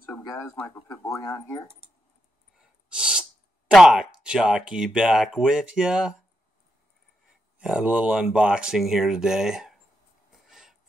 what's up, guys? Michael Pit Bullion here. Stock Jockey back with ya. Got a little unboxing here today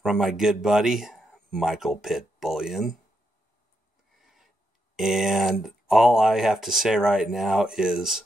from my good buddy, Michael Pit Bullion. And all I have to say right now is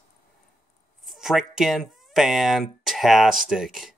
freaking fantastic.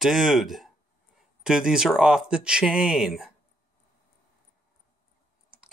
Dude, dude, these are off the chain.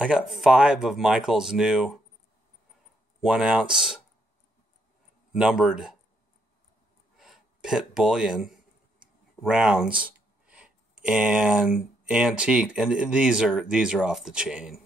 I got five of Michael's new one ounce numbered pit bullion rounds and antique and these are these are off the chain.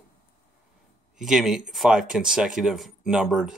He gave me five consecutive numbered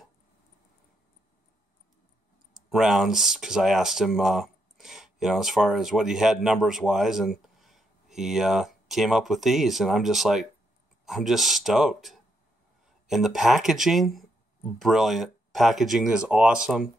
rounds because i asked him uh, you know as far as what he had numbers wise and he uh, came up with these and i'm just like i'm just stoked and the packaging brilliant packaging is awesome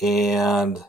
and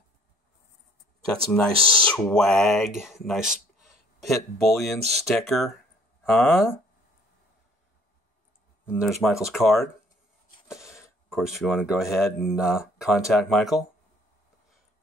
Got some nice swag, nice pit Bullion sticker, huh? And there's Michael's card. Of course, if you want to go ahead and uh, contact Michael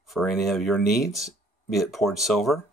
for any of your needs, be it poured silver,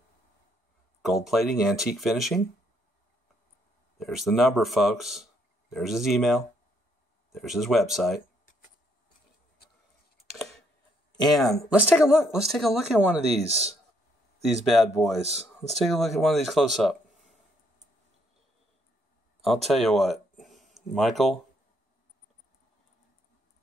gold plating, antique finishing, there's the number, folks. There's his email. There's his website. And let's take a look. Let's take a look at one of these these bad boys. Let's take a look at one of these close up. I'll tell you what, Michael,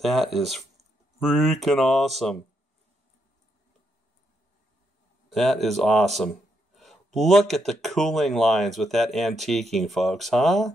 that is freaking awesome. That is awesome. Look at the cooling lines with that antiquing, folks, huh?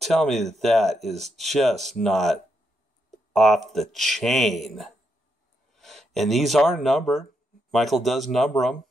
Tell me that that is just not off the chain. And these are numbered. Michael does number them.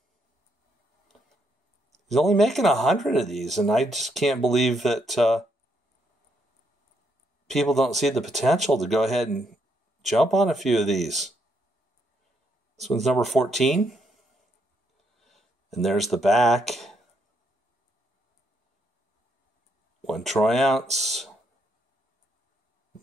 He's only making a hundred of these, and I just can't believe that uh, people don't see the potential to go ahead and jump on a few of these. This one's number 14. And there's the back. One troy ounce.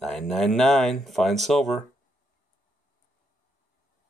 999 fine silver.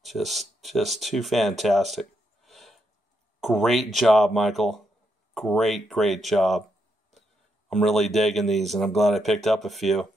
Just just too fantastic. Great job michael. Great great job. I'm really digging these and i'm glad i picked up a few.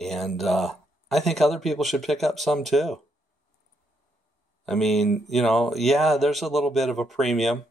And uh, i think other people should pick up some too i mean you know yeah there's a little bit of a premium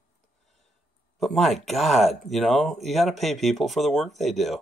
but my god you know you got to pay people for the work they do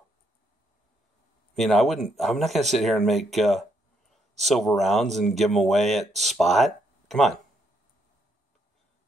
I mean, I wouldn't. I'm not going to sit here and make uh, silver rounds and give them away at spot. Come on,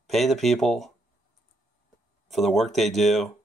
pay the people for the work they do.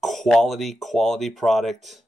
Quality, quality product.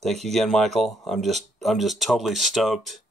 Thank you again, Michael. I'm just, I'm just totally stoked.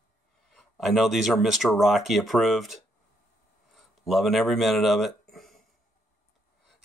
I know these are Mr. Rocky approved. Loving every minute of it.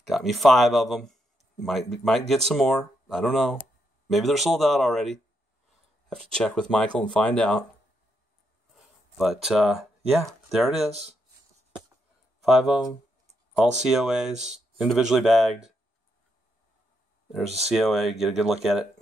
Got me five of them. Might, might get some more. I don't know. Maybe they're sold out already. Have to check with Michael and find out. But uh, yeah, there it is. Five of them, all COAs, individually bagged. There's a COA. Get a good look at it.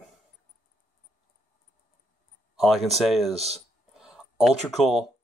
All I can say is ultra cool.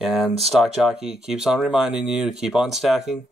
And Stokjockey keeps on reminding you to keep on stacking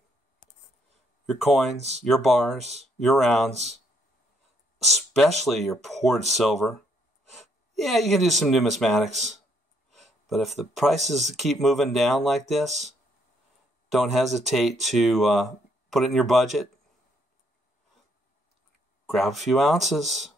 your coins, your bars, your rounds especially your poured silver. Yeah, you can do some numismatics. But if the prices keep moving down like this, don't hesitate to uh, put it in your budget. Grab a few ounces.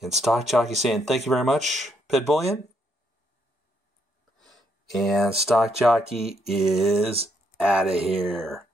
And Stokjockey saying thank you very much, Pit Bullion. And Stokjockey is out of here.